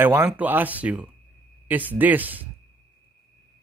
I want to ask you, is this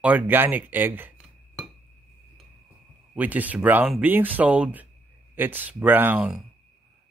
organic egg, which is brown, being sold? It's brown,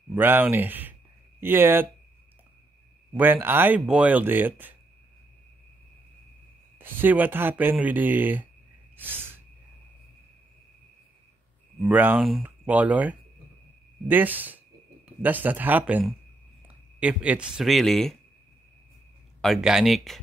brownish. Yet, when I boiled it, see what happened with the brown color? This does not happen if it's really organic.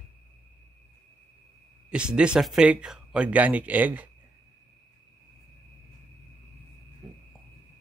Is this a fake organic egg?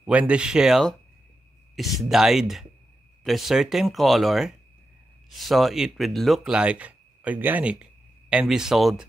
When the shell is dyed to a certain color, so it would look like organic and be sold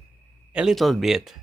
a little bit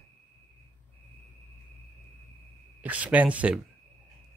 expensive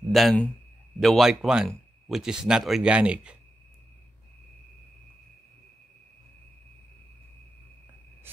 than the white one, which is not organic.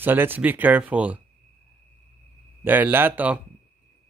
So let's be careful. There are a lot of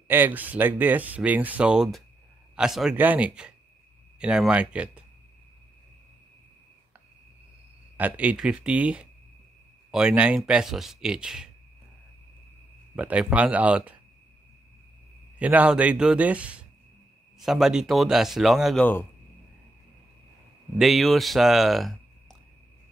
eggs like this being sold as organic in our market at 850 or 9 pesos each. But I found out you know how they do this? Somebody told us long ago. They use uh,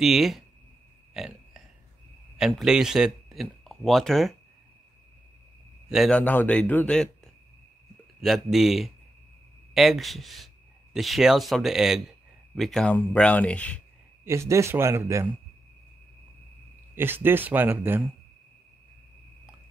tea and place it in water. They don't know how they do that. That the eggs, the shells of the egg become brownish. Is this one of them? Is this one of them?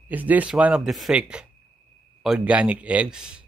Is this one of the fake organic eggs?